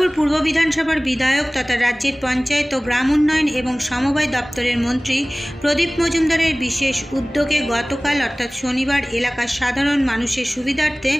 দুর্গাপুর পূর্ব বিধানসভার বিধায়ক তথা রাজ্যের পঞ্চায়েত ও গ্রাম উন্নয়ন এবং সমবায় দপ্তরের মন্ত্রী প্রদীপ মজুমদারের বিশেষ উদ্যোগে গতকাল, অর্থাৎ শনিবার, এলাকার সাধারণ মানুষের সুবিধার্থে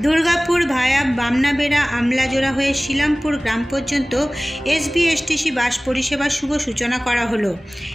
দুর্গাপুর ভায়া বামনাবেড়া আমলাজোড়া হয়ে শিলামপুর গ্রাম পর্যন্ত এসবিএসটিসি বাস পরিষেবার শুভ সূচনা করা হলো।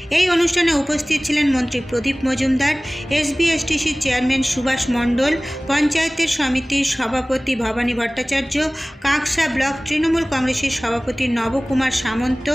এই অনুষ্ঠানে উপস্থিত ছিলেন মন্ত্রী প্রদীপ মজুমদার এসবিএসটিসির চেয়ারম্যান সুভাষ মণ্ডল, পঞ্চায়েতের সমিতির সভাপতি ভবানী ভট্টাচার্য, কাঁকসা ব্লক তৃণমূল কংগ্রেসের সভাপতি নবকুমার সামন্ত,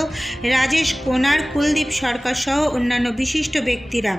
রাজেশ কোনার, কুলদীপ সরকার সহ অন্যান্য বিশিষ্ট ব্যক্তিরা।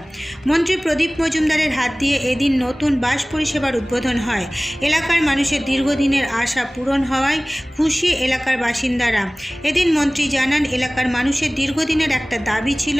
মন্ত্রী প্রদীপ মজুমদারের হাত দিয়ে এদিন নতুন বাস পরিষেবার উদ্বোধন হয়। এলাকার মানুষের দীর্ঘদিনের আশা পূরণ হওয়ায় খুশি এলাকার বাসিন্দারা। এদিন মন্ত্রী জানান, এলাকার মানুষের দীর্ঘদিনের একটা দাবি ছিল,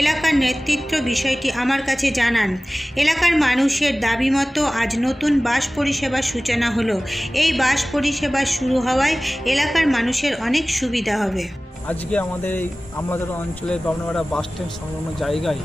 এলাকার নেতৃত্ব বিষয়টি আমার কাছে জানান। এলাকার মানুষের দাবি মতো আজ নতুন বাস পরিষেবার সূচনা হলো। এই বাস পরিষেবা শুরু হওয়ায় এলাকার মানুষের অনেক সুবিধা হবে। আজকে আমাদের এই আমলাদের অঞ্চলের বাবনাবাড়া বাস স্ট্যান্ড সংলগ্ন জায়গায়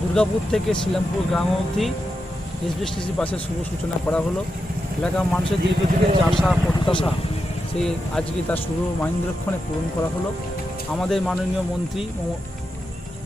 দুর্গাপুর থেকে শিলামপুর গ্রাম অবধি এসবিএসটিসি বাসের শুভ সূচনা করা হলো। এলাকার মানুষের দীর্ঘদিনের যে আশা প্রত্যাশা সে আজকে তার শুভ মহেন্দ্রক্ষণে পূরণ করা হলো। আমাদের মাননীয় মন্ত্রী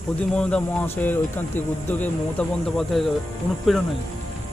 প্রদীপ মমতা মহাশয়ের ঐকান্তিক উদ্যোগে মমতা বন্দ্যোপাধ্যায়ের অনুপ্রেরণায়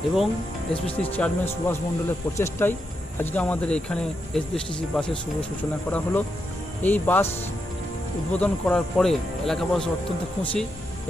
এবং এসবিএসটির চেয়ারম্যান সুভাষ মণ্ডলের প্রচেষ্টায় আজকে আমাদের এখানে এসবিএসটিসি বাসের শুভ সূচনা করা হলো। এই বাস উদ্বোধন করার পরে এলাকাবাসী অত্যন্ত খুশি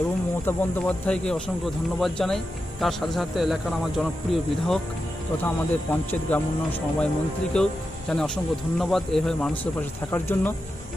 এবং মমতা বন্দ্যোপাধ্যায়কে অসংখ্য ধন্যবাদ জানাই। তার সাথে সাথে এলাকার আমার জনপ্রিয় বিধায়ক তথা আমাদের পঞ্চায়েত গ্রাম উন্নয়ন সমবায় মন্ত্রীকেও জানাই অসংখ্য ধন্যবাদ এইভাবে মানুষের পাশে থাকার জন্য।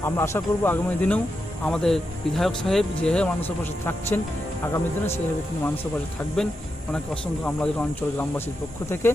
আমরা আশা করব আগামী দিনেও আমাদের বিধায়ক সাহেব যেভাবে মানুষের পাশে থাকছেন, আগামী দিনে সেভাবে তিনি মানুষের পাশে থাকবেন। ওনাকে অসংখ্য আমাদের অঞ্চল গ্রামবাসীর পক্ষ থেকে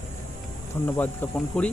ধন্যবাদ জ্ঞাপন করি।